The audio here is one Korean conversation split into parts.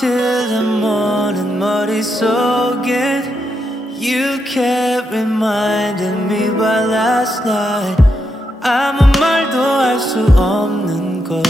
till morning 머릿속에 You kept reminding me by last night 아무 말도 할 수 없는 걸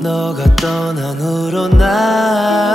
너가 떠난 후로 나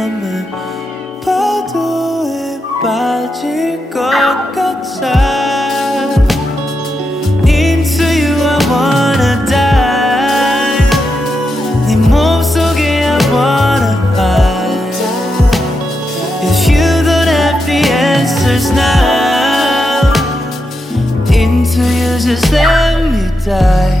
just let me die.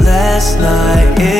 Last night.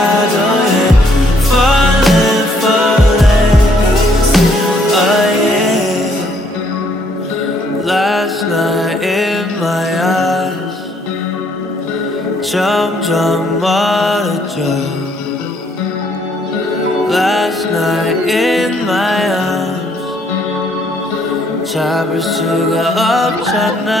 sugar of China.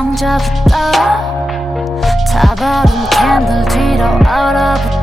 상자부터 타버린 캔들 뒤로 얼어붙어.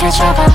익숙해져가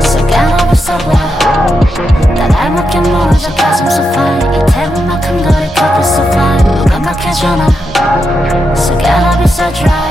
습관없어 보난 알맞게 무너져 가슴 so fine 이 대문만큼 거리 커피 so fine 깜깜해져 나? 습관없이 so dry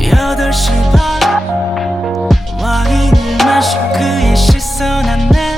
8시 반. 와인을 마신 그의 시선 안에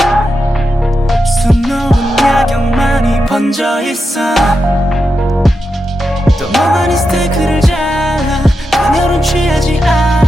수놓은 야경만이 번져 있어. 또 멍하니 네 스테이크를 잘라? 그녀는 취하지 않아.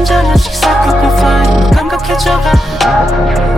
한잔한 식사 그룹 fine 감각해져가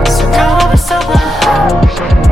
손가락을 써봐.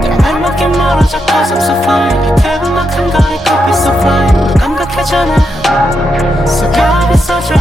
내 발목이 멀어져 cause I'm so fine. 이 퇴근만큼 거리 커피 so fine. 감각해잖아 손가락이 써줘.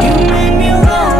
You make me run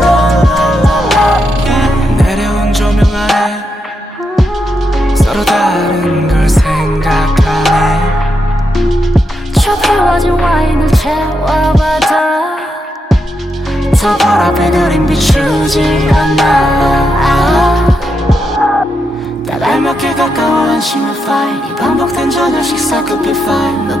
식사 could be fine 너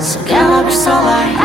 So get up it's alright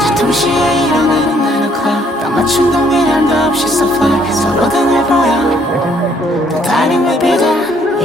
저 동시에 일어나는 nine o'clock 딱 맞춘 동일함도 없이 so fine 서로 등을 보여 또 달린 왜 비다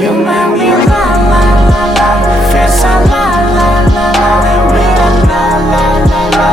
You make me la la la la Feel so la la la la And we are la la la la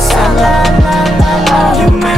So la la la la You make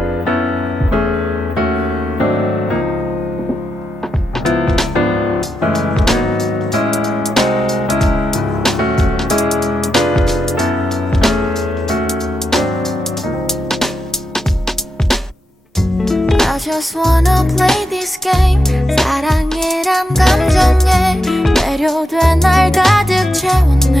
매료돼 날 가득 채웠네.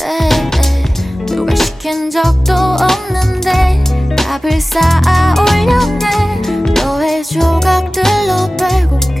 네, 누가 시킨 적도 없는데 답을 쌓아 올렸네. 너의 조각들로 빼곡해.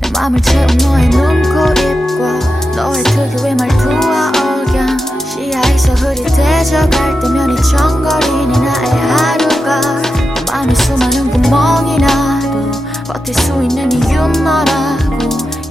내 맘을 채운 너의 눈, 코, 입과 너의 특유의 말투와 억양. 시야에서 흐릿해져갈 때면 이 청거리는 나의 하루가 내 맘에 수많은 구멍이 나도 버틸 수 있는 이유는 너라고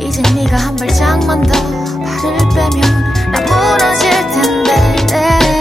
이제 네가 한 발짝만 더 발을 빼면 나 무너질 텐데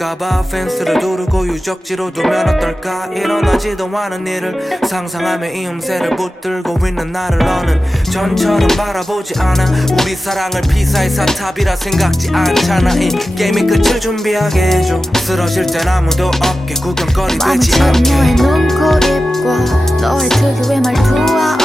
돼버릴까봐 펜스를 두르고 유적지로 두면 어떨까? 일어나지도 않은 일을 상상하며 이 음새를 붙들고 있는 나를 너는 전처럼 바라보지 않아. 우리 사랑을 피사의 사탑이라 생각지 않잖아. 이 게임의 끝을 준비하게 해줘. 쓰러질 땐 아무도 없게 구경거리 되지 않게. 너의 눈, 코, 입과 너의 특유의 말투와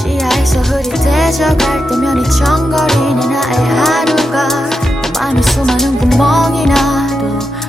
시야에서 흐릿해져갈 때면 이 청거리는 나의 하루가. 내 맘에 수많은 구멍이 나도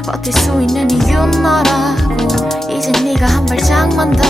버틸 수 있는 이유는 너라고? 이제 네가 한 발짝만 더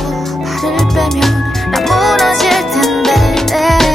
발을 빼면 나 무너질 텐데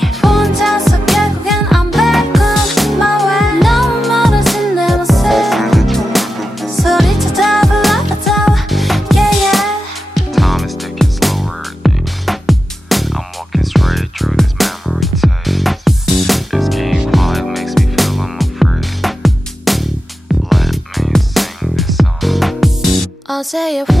song. 어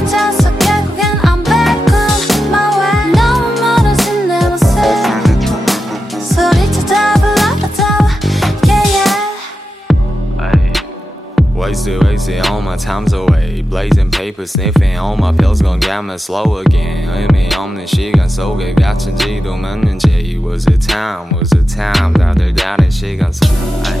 gon' get me slow again. 의미 없는 시간 속에 갇힌지도 몇 년째. Was it time, was it time? 다들 다른 시간 속. Ay.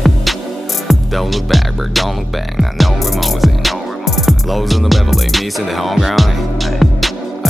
Don't look back, bro, don't look back. Not no remorse, no remorse. Lows in the Beverly, me in the home ground. Ay.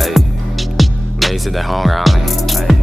Ay. Me in the home ground. Ay.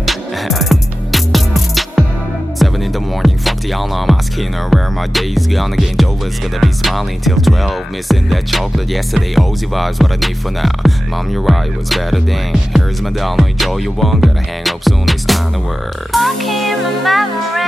Seven in the morning, fuck the alarm, asking her where my day's gonna get over's gonna be smiling till 12. Missing that chocolate yesterday, Ozzy vibes, what I need for now. Mom, you're right, what's better than. Here's my dollar, enjoy one, gotta hang up soon, it's time to work. Walking my memories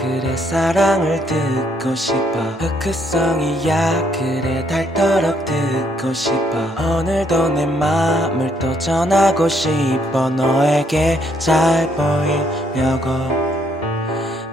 그래 사랑을 듣고 싶어. 후크성이야 그래 닳도록 듣고 싶어. 오늘도 내 맘을 또 전하고 싶어. 너에게 잘 보이려고.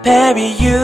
Baby you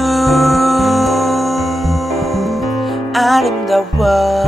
아름다워.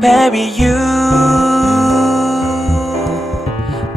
Baby you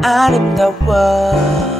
아름다워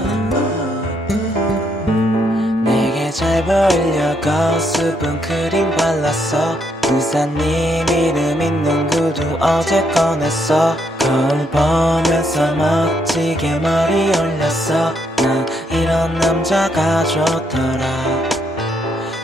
내게 잘 보이려고 수분 크림 발랐어. 의사님 이름 있는 구두 어제 꺼냈어. 거울 보면서 멋지게 머리 올렸어. 난 이런 남자가 좋더라.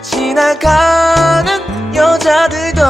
지나가는 여자들도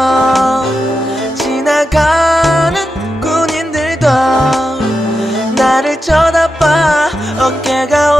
지나가는 군인들도 나를 쳐다봐. 어깨가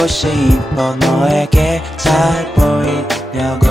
전하고 싶어 너에게 잘 보이려고.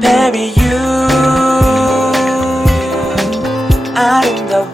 Baby you 아름다워.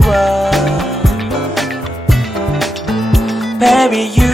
Baby you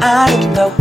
아름다워.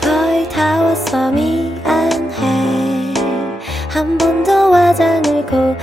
거의 다 왔어 미안해. 한 번 더 화장을 고치고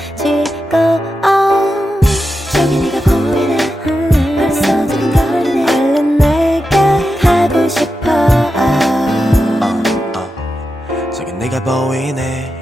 너가 보이네.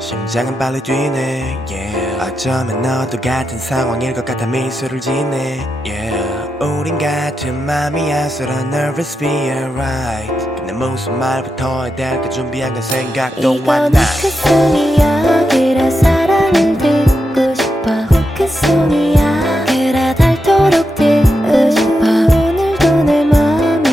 심장은 빨리 뛰네. Yeah. 어쩌면 너도 같은 상황일 것 같아 미소를 짓네. Yeah. 우린 같은 맘이야 so don't nervous be alright. 근데 무슨 말부터 해야 될까 준비한 건 생각도 안나. 이건 후크송이야 그래 사랑을 듣고 싶어. 후크송이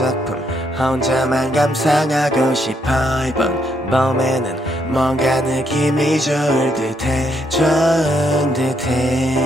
작품 혼자만 감상하고 싶어. 이번 봄에는 뭔가 느낌이 좋을 듯해 좋은 듯해.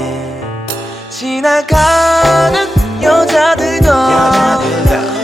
지나가는 여자들도, 여자들도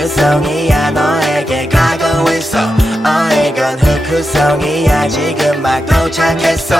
흑성이야 너에게 가고 있어. 아이간 흑성이야 지금 막 도착했어.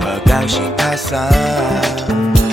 보고 싶었어?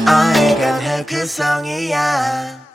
아이간 흑성이야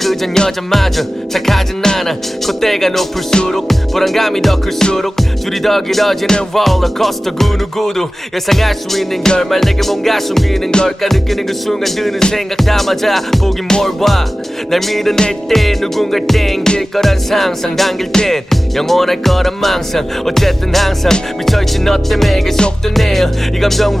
여자마저 착하진 않아. 콧대가 높을수록 불안감이 더 클수록 줄이 더 길어지는 롤러코스터 그 누구도 예상할 수 있는 결말 내게 뭔가 숨기는 걸까? 느끼는 그 순간 드는 생각 다 맞아 보긴 뭘봐날 밀어낼 때 누군가 땡길 거란 상상 당길 땐 영원할 거란 망상. 어쨌든 항상 미쳐있지 너 때문에 계속 되네요 이 감정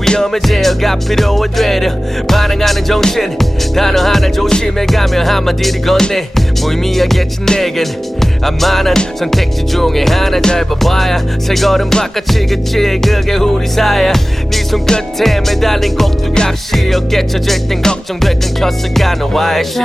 위험해져가 필요해 되려. 반응하는 정신 단어 하나 조심해가며 한마디를 건네. 무의미하겠지 내겐 아마난 선택지 중에 하나 잘 봐봐야. 새 걸음 바깥이겠지 그게 우리 사야. 네 손끝에 매달린 꼭두각시 어깨 쳐질 땐 걱정돼 끊겼을까? 너와의 시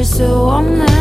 가질 수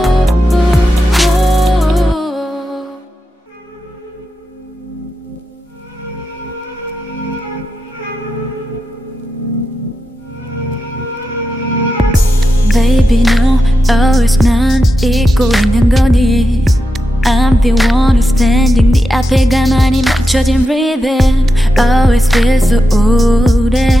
멈춰진 rhythm Always feel so 오래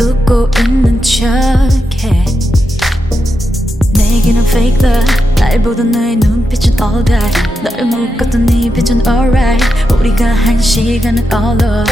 웃고 있는 척해 내게는 fake love 날 보던 너의 눈빛은 all that 널 묶었던 네 빛은 alright 우리가 한 시간은 all up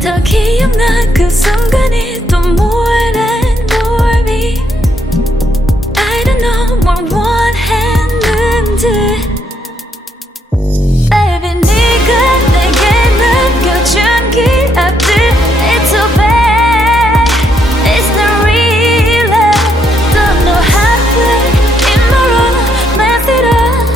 더 기억나 그 순간이 또 than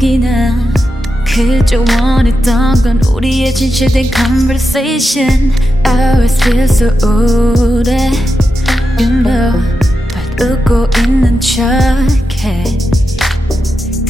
기억이 나 그저 원했던 건 우리의 진실된 conversation Always feel so 오래 You know 발 웃고 있는 척해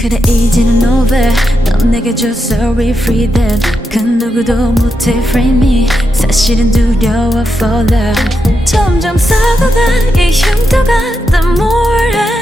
그래 이제는 over 넌 내게 줘 sorry free them 그 누구도 못해 free me 사실은 두려워 fall love 점점 썩어간 이 흉터가 the more me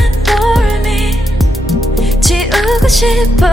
지우고 싶어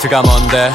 페미니스트가 뭔데?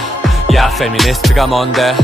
야 페미니스트가 뭔데?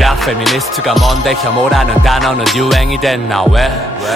야 페미니스트가 뭔데? 혐오라는 단어는 유행이 됐나 왜?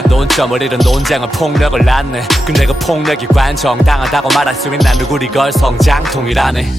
논점을 잃은 논쟁은 폭력을 낳네. 근데 그 폭력이 과연 정당하다고 말할 수 있나? 누군 이걸 성장통이라네.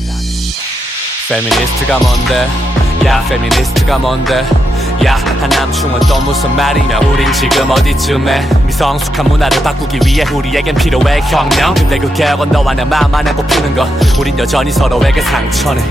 페미니스트가 뭔데? 야 페미니스트가 뭔데 야 한남충은 또 무슨 말이냐 우린 지금 어디쯤에? 미성숙한 문화를 바꾸기 위해 우리에겐 필요해 혁명. 근데 그 개혁은 너와 내 마음 안에 꽃피는 거 우린 여전히 서로에게 상처네.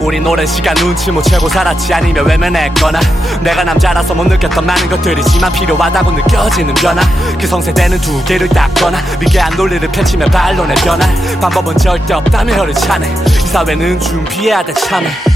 우린 오랜 시간 눈치 못 채고 살았지 아니면 외면했거나. 내가 남자라서 못 느꼈던 많은 것들이지만 필요하다고 느껴지는 변화. 그 성세대는 두 개를 닦거나. 미개한 논리를 펼치며 반론에 변할 방법은 절대 없다며 혀를 차네. 이 사회는 준비해야 돼 참해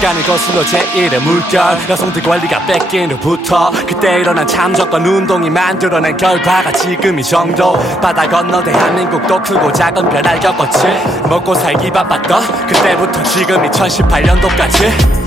시간을 거슬러 제1의 물결. 여성들 권리가 뺏긴 후부터 그때 일어난 참정권 운동이 만들어낸 결과가 지금 이 정도. 바다 건너 대한민국도 크고 작은 변화를 겪었지. 먹고 살기 바빴던 그때부터 지금 2018년도까지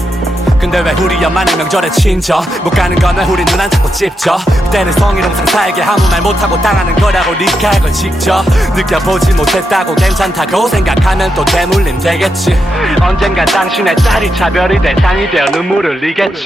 근데 왜 우리 엄마는 명절에 친정 못 가는 거면 우리 누난 자꾸 찝죠. 그때는 성희롱상 살게 아무 말 못하고 당하는 거라고 니가 걸 직접 느껴보지 못했다고 괜찮다고 생각하면 또 대물림 되겠지. 언젠가 당신의 딸이 차별이 대상이 되어 눈물을 흘리겠지.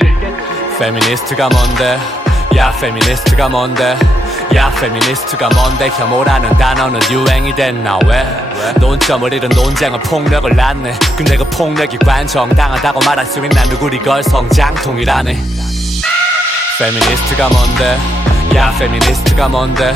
페미니스트가 뭔데? 야 페미니스트가 뭔데 야 페미니스트가 뭔데? 혐오라는 단어는 유행이 됐나 왜? 논점을 잃은 논쟁은 폭력을 낳네. 근데 그 폭력이 과연 정당하다고 말할 수 있나? 누군 이걸 성장통이라네. 페미니스트가 뭔데? 야 페미니스트가 뭔데?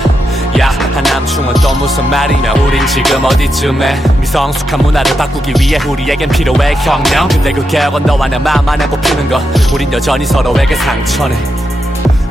야 한남충은 또 무슨 말이냐? 우린 지금 어디쯤에? 미성숙한 문화를 바꾸기 위해 우리에겐 필요해 혁명. 근데 그 개혁은 너와 내 마음 안에 꽃피는 거 우린 여전히 서로에게 상처네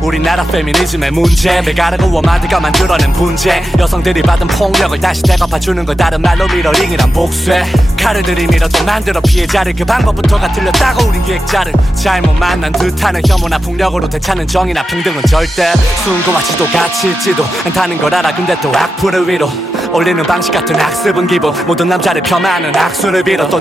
우리나라 페미니즘의 문제. 메가르고 워마드가 만들어낸 분쟁 여성들이 받은 폭력을 다시 대갚아주는 걸 다른 말로 미러링이란 복수해 칼을 들이밀어도 만들어 피해자를 그 방법부터가 틀렸다고 우린 기획자를. 잘못 만난 듯하는 혐오나 폭력으로 되찾는 정의나 평등은 절대 순고와 지도 있지도 않다는 걸 알아. 근데 또 악플을 위로 올리는 방식 같은 악습은 기본. 모든 남자를 폄하하는 악수를 빌어. 또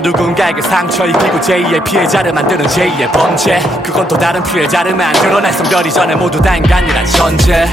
누군가에게 상처 입히고 제2의 피해자를 만드는 제2의 범죄. 그건 또 다른 피해자를 만들어내 성별이 전에 모두 다 인간이란 전제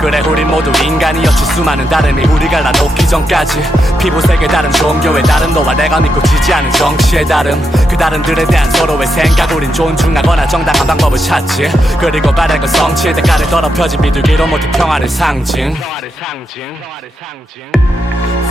그래 우린 모두 인간이었지. 수많은 다름이 우리 갈라놓기 전까지. 피부색의 다름 종교의 다름 너와 내가 믿고 지지하는 정치의 다름. 그 다름들에 대한 서로의 생각 우린 존중하거나 정당한 방법을 찾지. 그리고 바라고 성취의 대가를 더럽혀진 비둘기로 모두 평화를 상징.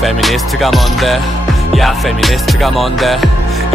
페미니스트가 뭔데? 야 페미니스트가 뭔데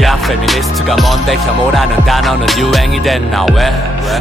야 페미니스트가 뭔데? 혐오라는 단어는 유행이 됐나 왜?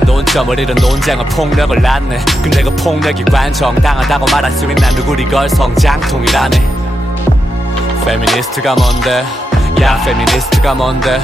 논점을 잃은 논쟁은 폭력을 낳네. 근데 그 폭력이 과연 정당하다고 말할 수 있나? 누군 이걸 성장통이라네 페미니스트가 뭔데? 야 페미니스트가 뭔데?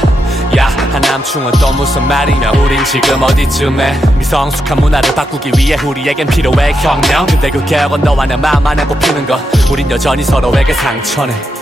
야 한남충은 또 무슨 말이냐? 우린 지금 어디쯤에? 미성숙한 문화를 바꾸기 위해 우리에겐 필요해 혁명. 근데 그 개혁은 너와 내 마음 안에 꽃피는 거 우린 여전히 서로에게 상처네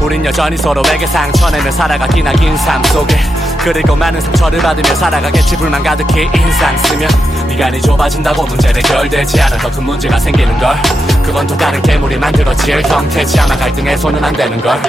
우린 여전히 서로에게 상처내며 살아가긴 하긴 삶 속에. 그리고 많은 상처를 받으며 살아가겠지. 불만 가득히 인상 쓰며 미간이 좁아진다고 문제는 해결되지 않은 더큰 문제가 생기는걸. 그건 또 다른 괴물이 만들어질 형태지. 아마 갈등 해소는 안 되는걸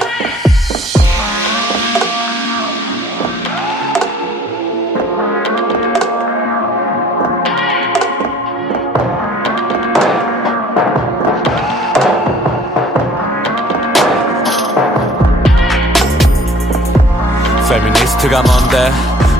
페미니스트가 뭔데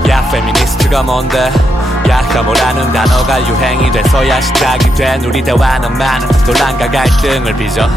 야 페미니스트가 뭔데 야 혐오라는 단어가 유행이 돼서야 시작이 된 우리 대화는 많은 논란과 갈등을 빚어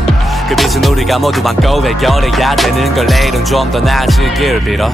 그 빚은 우리가 모두 안고 해결해야 되는 걸 내일은 좀 더 나아지길 빌어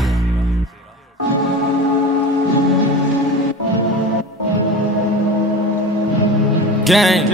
Gang.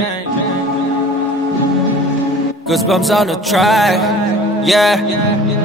Goosebumps on the track. Yeah.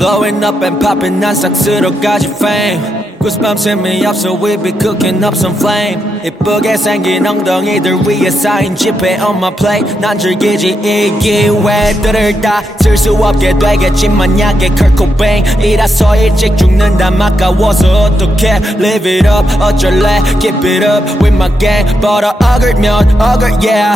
Blowing up and popping 난 싹쓸어까지 fame Goosebumps hit me up so we be cooking up some flame 이쁘게 생긴 엉덩이들 위에 쌓인 지폐 on my plate 난 즐기지 이 기회들을 다 쓸 수 없게 되겠지만 약의 컬코뱅이라서 일찍 죽는다 아까워서 어떡해? Live it up 어쩔래? Keep it up with my gang. But 억울면 억울 yeah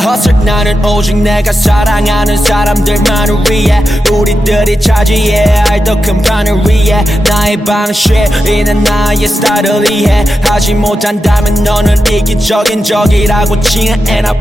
Hustle 나는 오직 내가 사랑하는 사람들만을 위해 우리들이 차지해. 알더 큰 판을 위해 나의 방식이는 나의 스타일을 이해. 하지 못한다면 너는 이기적인 적이라고 칭해 And I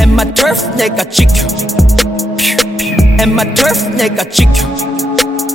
And my turf 내가 지켜 And my turf 내가 지켜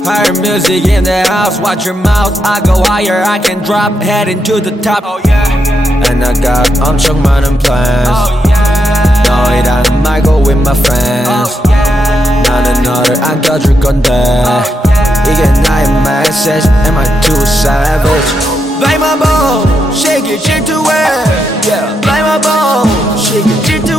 Higher music in the house, watch your mouth. I go higher, I can drop, heading to the top. Oh yeah. And I got 엄청 많은 plans. Oh yeah. 너희랑은 말고 with my friends. Oh yeah. 나는 너를 안겨줄 건데. Oh yeah. 이게 나의 message. Am I too savage? Play my ball, shake it, shake to it. Yeah. Play my ball, shake it, shake to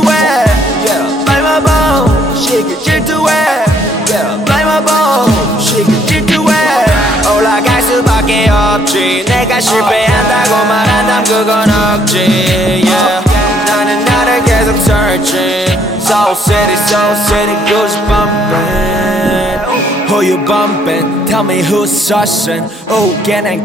it. Yeah. Play my ball, shake it, shake to it. Yeah. Play my ball, shake it, shake to it. 올라갈 수밖에 없지. 내가 실패한다고 말한다면 그건 억지. Yeah. 나는 나를 계속 searching. So city, so city, goose bumping. Who you bumping? Tell me who's sussing 오게 난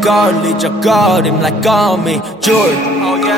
걸리적거림 like 거미줄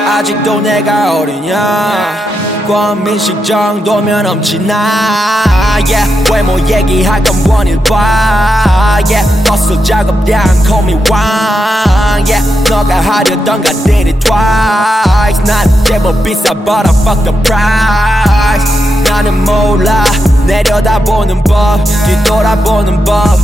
아직도 내가 어리냐 권민식 정도면 넘치나 yeah. 외모 얘기할 건 원일 봐 yeah. 버스 작업량 call me 왕 yeah. 너가 하려던 가 did it twice 난 제법 비싸 but I fuck the price 나는 몰라 내려다보는 법 뒤돌아보는 법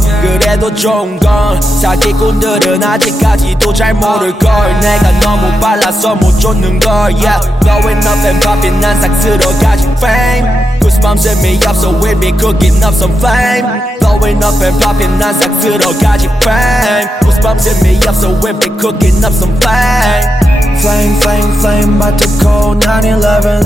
그래도 좋은 건 사기꾼들은 아직까지도 잘 모를걸 내가 너무 빨라서 못 쫓는걸 yeah. Blowing up and popping 난 싹쓸어 가진 fame Goosebumps in me up so we be cooking up some flame Blowing up and popping 난 싹쓸어 가진 fame Goosebumps in me up so we be cooking up some flame Flame flame flame about to call 9-11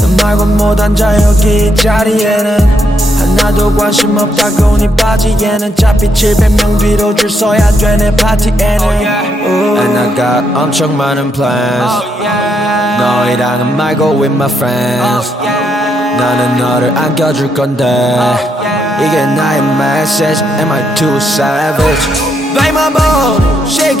너 말고 못 앉아 여기 이 자리에는 하나도 관심 없다고 네 바지에는 잡히 700명 뒤로 줄 서야 되네 파티에는 oh, yeah. And I got 엄청 많은 plans oh, yeah. 너희랑은 말고 with my friends oh, yeah. 나는 너를 안겨줄 건데 oh, yeah. 이게 나의 message Am I too savage? Play my ball, shake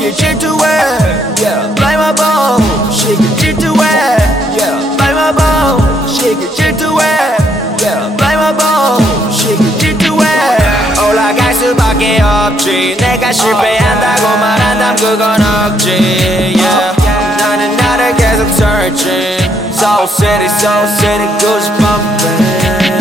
it, shake to it. Yeah, play my ball, shake it, shake to it. Yeah, play my ball, shake it, shake to it. Yeah, play my ball, shake it, shake to it. 올라갈 수밖에 없지. 내가 실패한다고 말한다면 그건 억지. Yeah, 나는 나를 계속 searching. So city, so city, goose bumping.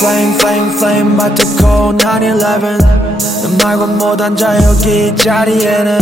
Flame, flame, flame, about to call 911. 너 말고 못 앉아 여기 이 자리에는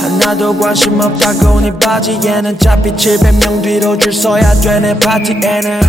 하나도 관심 없다고 네 바지에는 잡히 700명 뒤로 줄 서야 되네 파티에는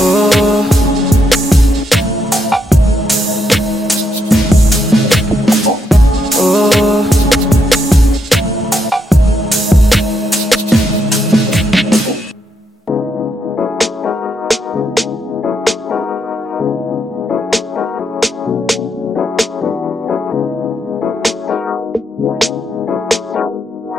오.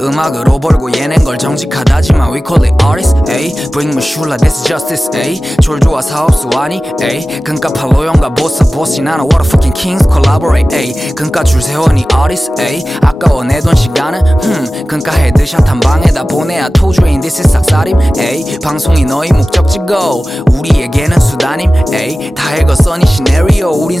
음악으로 벌고 얘넨 걸 정직하다지만 We call it artist 에이 Bring me shula this is justice 에이 졸조와 사업수 아니 에이 그니까 팔로용과 보스 보스 나는 what a fucking kings collaborate 에이 그니까 줄 세워 니 artist 에이 아까워 내 돈 시간은 흠. 그니까 헤드샷 한 방에다 보내야 토주인. This is 싹살임 에이 방송이 너희 목적지고 우리에게는 수단임 에이 다 읽었어 니 시나리오. 우린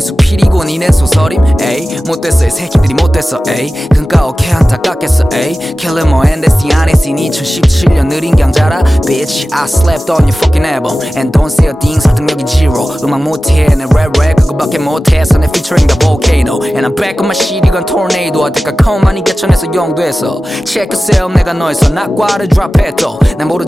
수필이고 니넨 소설임 에이 못됐어 이 새끼들이 못됐어 에이 그니까 오케이 안타깝겠어 에이 Kill em all and that's the honesty 2017년 느린 강자라 Bitch I slept on your fucking album And don't say a thing 설득력이 zero 음악 못해 내 rap rap 그거밖에 못해서 내 featuring the volcano And I'm back on my shit 이건 tornado 어디가 컴만이 개천에서 용도했어 Check yourself 내가 너에서 낙과를 drop했어 난 모른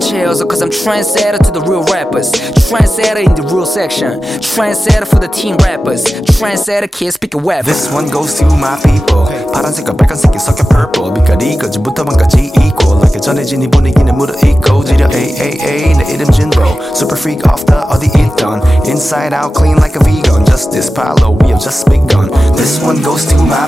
채워서 Cause I'm trendsetter to the real rappers Trendsetter in the real section Trendsetter for the teen rappers Trendsetter kids pick a weapon This one goes to my people 파란색과 빨간색이 섞여 purple 빛깔이 거지부터 반까지 equal like 전해 진 이 분위기는 무르익고 지려 AAA 내 이름 진로 Super freak off the 어디 있던 Inside out clean like a vegan Justice Palo we have just begun This one goes to my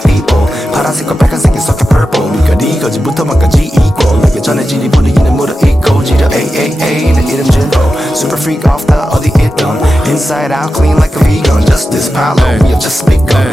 people 파란색과 빨간색이 섞여 purple 빛깔이 거지부터 반까지 equal like 전해진 이 분위기는 무르익고 지려 AAA 내 이름 진로 Super freak off the 어디 있던 Inside out clean like a vegan Justice Palo we have just begun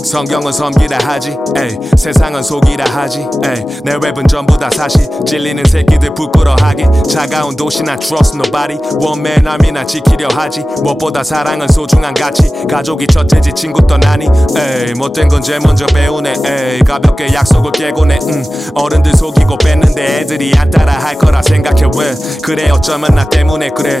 성경은 섬기라 하지 에이 세상은 속이라 하지 에이 내 랩은 전부 다 사실 찔리 는 새끼들 부끄러하게 차가운 도시나 trust nobody. 원맨 아미나 지키려 하지. 무엇보다 사랑은 소중한 가치. 가족이 첫째지 친구 떠나니. 에이 못된 건 제일 먼저 배우네. 에이 가볍게 약속을 깨고네. 음 어른들 속이고 뺐는데 애들이 안 따라 할 거라 생각해. 왜? 그래 어쩌면 나 때문에 그래.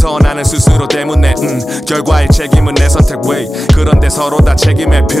선하는 스스로 때문에. 음 결과의 책임은 내 선택. 왜? 그런데 서로 다 책임을 펴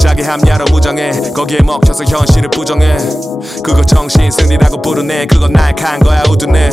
자기 합리화로 무정해. 거기에 먹혀서 현실을 부정해. 그거 정신 승리라고 부르네 그건 날카한 거야 우드네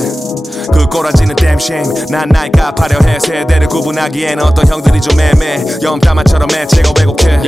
그 꼬라지는 damn shame 난날 갚아려 해. 세대를 구분하기에는 어떤 형들이 좀 애매. 염탐아처럼 매체가 왜곡해.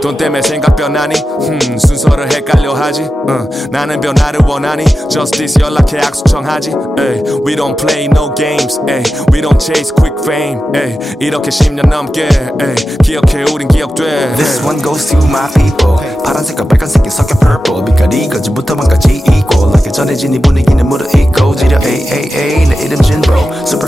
돈 때문에 생각 변하니? 음, 순서를 헷갈려 하지. 어, 나는 변화를 원하니? Justice 연락해 악수 청하지. 에이, we don't play no games. 에이, we don't chase quick fame. 에이, 이렇게 10년 넘게. 에이, 기억해 우린 기억돼. This one goes to my people. 파란색과 빨간색이 섞여 purple. 빛깔이 거지부터 만까지 equal. like 전해진 이 분위기는 무르익고 지려 AAA 내 이름 진로 Super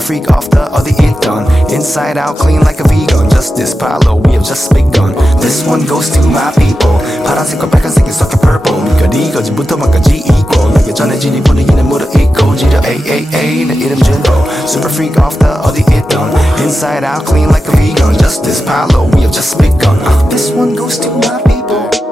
freak off the 어디 있던 Inside out clean like a vegan Justice Palo we have just begun This one goes to my people 파란색과 빨간색이 섞여 purple 빛깔이 거지부터 만까지 equal like 전해진 이 분위기는 무르익고 지려 AAA 내 이름 진로 Super freak off the 어디 있던 Inside out clean like a vegan Justice Palo we have just begun uh, This one goes to my people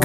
I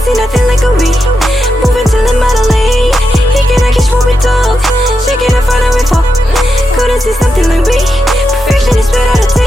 see nothing like a. Moving till I'm out of. He cannot catch what we. She cannot find. Couldn't see something like we. Perfection is better to take.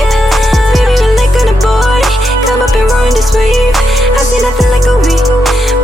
Up and ruin this wave. I see nothing like a we.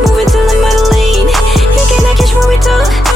Moving till I'm out of lane. He cannot catch what we talk.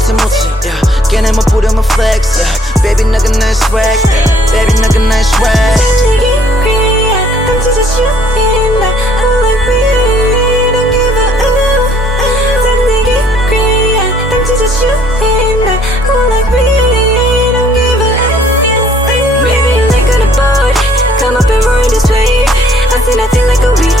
see nothing like a week.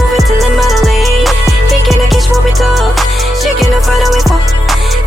Moving to the model eh? lane. He gonna catch what we talk. She gonna find a way for.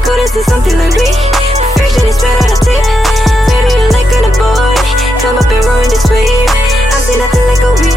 Couldn't see something like me? Perfection is better than tip. Better than like on a boy. Come up and ruin this wave. I see nothing like a week.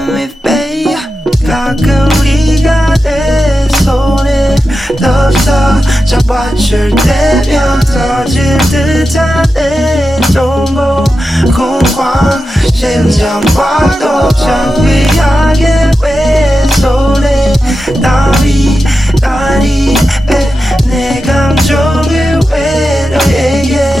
내 감정을 외로해 yeah,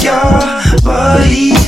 들려버리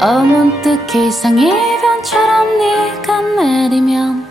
어문득 이상 이 변처럼 네가 내리면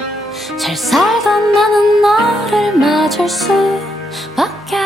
잘 살던 나는 너를 맞을 수밖에.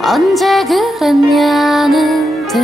언제 그랬냐는 듯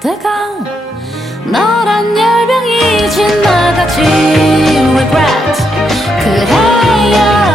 뜨거운 너란 열병이 지나가지 regret. 그래야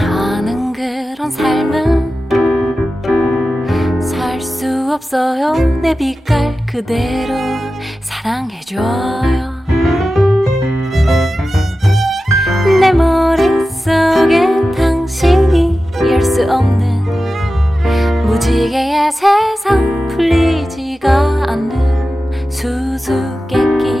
우겠기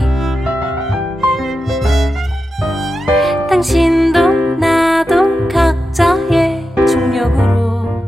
당신도 나도 각자의 중력으로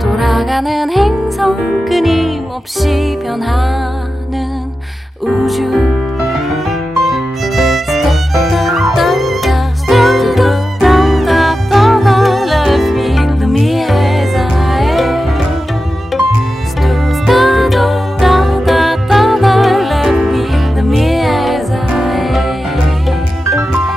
돌아가는 행성 끊임없이 변화